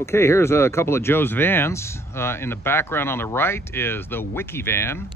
Okay, here's a couple of Joe's vans. Uh, in the background on the right is the Wiki van.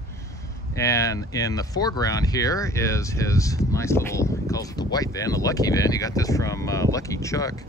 And in the foreground here is his nice little, he calls it the white van, the Lucky van. He got this from uh, Lucky Chuck.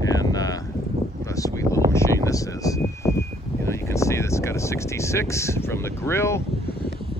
And uh, what a sweet little machine this is. You know, you can see this got a 66 from the grill,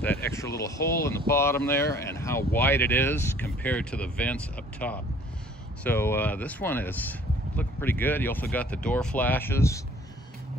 that extra little hole in the bottom there, and how wide it is compared to the vents up top. So uh, this one is looking pretty good. You also got the door flashes.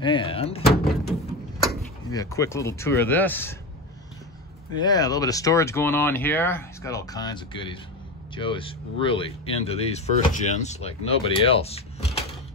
And give you a quick little tour of this. Yeah, a little bit of storage going on here. He's got all kinds of goodies. Joe is really into these first gens like nobody else.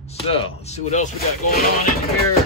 So, let's see what else we got going on in here.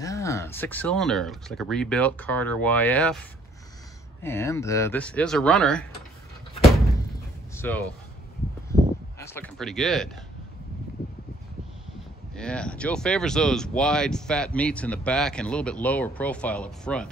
Yeah, six cylinder. Looks like a rebuilt Carter YF. And uh, this is a runner. So that's looking pretty good. Yeah, Joe favors those wide fat meats in the back and a little bit lower profile up front.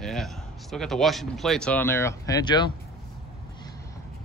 Yeah, still got the Washington plates on there, hey Joe?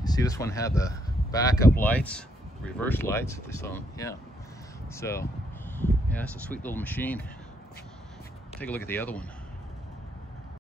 You see this one had the backup lights, reverse lights, this one, yeah. So, yeah, it's a sweet little machine. Take a look at the other one.